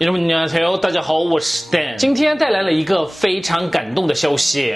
听众朋友们，大家好，我是 Dan，今天带来了一个非常感动的消息。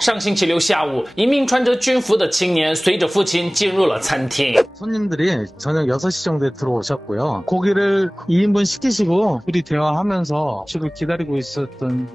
上星期六下午，一名穿着军服的青年随着父亲进入了餐厅。손님들이저녁6시정도에들어오셨고요고기를2인분시키시고둘이대화하면서식을기다리고있었던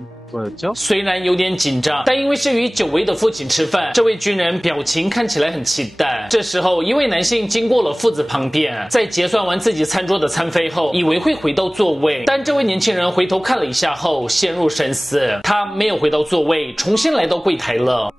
虽然有点紧张，但因为是与久违的父亲吃饭，这位军人表情看起来很期待。这时候，一位男性经过了父子旁边，在结算完自己餐桌的餐费后，以为会回到座位，但这位年轻人回头看了一下后，陷入深思。他没有回到座位，重新来到柜台了。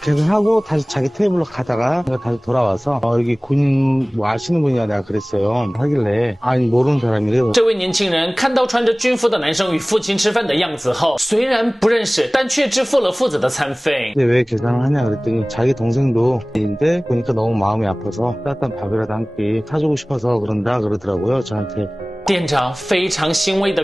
계속하고다시자기테이블로가다가내가다시돌아와서어여기군인뭐아시는분이냐내가그랬어요하길래아니모르는사람이래요这位年轻人看到穿着军服的男生与父亲吃饭的样子后，虽然不认。 认识，但却支付了父子的餐费。근데왜계산을하냐그랬더니자기동생도인데보니까너무마음이아파서따뜻한밥이라도한끼사주고싶어서그런다그러더라고요저한테 店长非常欣慰地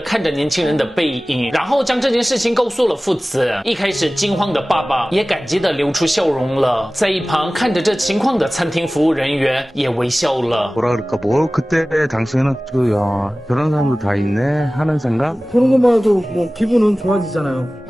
看着年轻人的背影然后将这件事情告诉了父子。一开始惊慌的爸爸也感激的流出笑容了在一旁看着这情况的餐厅服务人员也微笑了。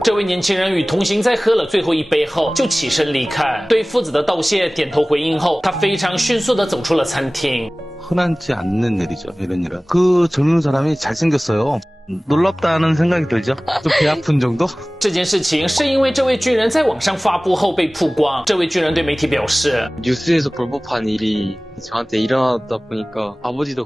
这位年轻人与同行在喝了最后一杯后就起身离开对父子的道谢点头回应后他非常迅速地走出了餐厅 흔하지 않는 일이죠. 이런 일은. 그 젊은 사람이 잘생겼어요. 놀랍다는 생각이 들죠. 좀 배 아픈 정도? 这件事情是因为这位军人在网上发布后被曝光。这位军人对媒体表示 뉴스에서 볼 법한 일이 저한테 일어났다 보니까 아버지도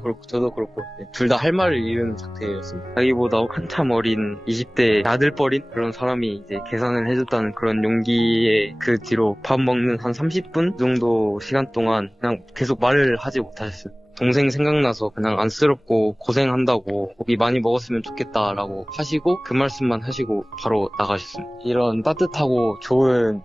그렇고 저도 그렇고 둘 다 할 말을 잃은 상태였습니다. 자기보다 한참 어린 20대 아들뻘인 그런 사람이 이제 계산을 해줬다는 그런 용기에 그 뒤로 밥 먹는 한 30분 정도 시간 동안 그냥 계속 말을 하지 못하셨어요. 동생 생각나서 그냥 안쓰럽고 고생한다고 고기 많이 먹었으면 좋겠다라고 하시고 그 말씀만 하시고 바로 나가셨습니다. 이런 따뜻하고 좋은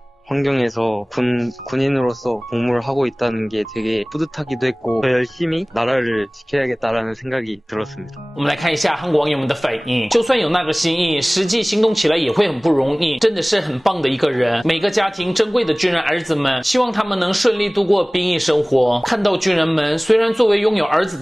환경에서 군, 군인으로서 복무를 하고 있다는 게 되게 뿌듯하기도 했고 더 열심히 나라를 지켜야겠다라는 생각이 들었습니다. 我们来看一下韩国网友们的反应。就算有那个心意，实际行动起来也会很不容易。真的是很棒的一个人。每个家庭珍贵的军人儿子们，希望他们能顺利度过兵役生活。看到军人们虽然作为拥有儿子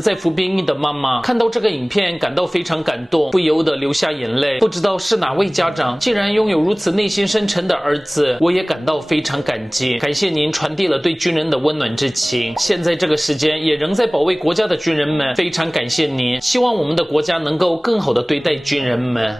在服兵役的妈妈，看到 这个影片感到非常感动，不由得流下眼泪。不知道是哪位家长竟然拥有如此内心深沉的儿子。我也感到非常感激。感谢您传递了对军人的温暖之情。现在这个时间也仍在保卫国家的军人们，非常感谢您。希望我们的国家能够更好的对待军人们。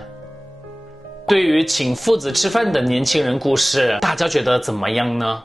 对于请父子吃饭的年轻人故事，大家觉得怎么样呢？